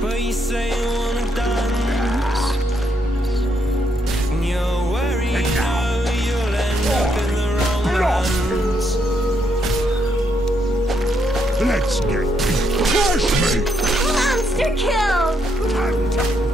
but you say you wanna dance. And you're worried how you'll end up in the wrong hands. Let's get Crush me! Monster kill! And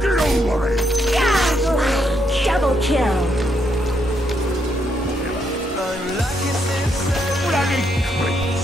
get over it! Godlike! Double kill! I'm like it's insane, Bloody creeps!